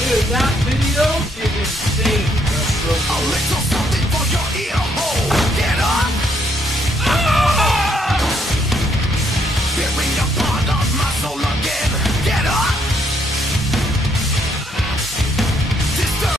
Is that video?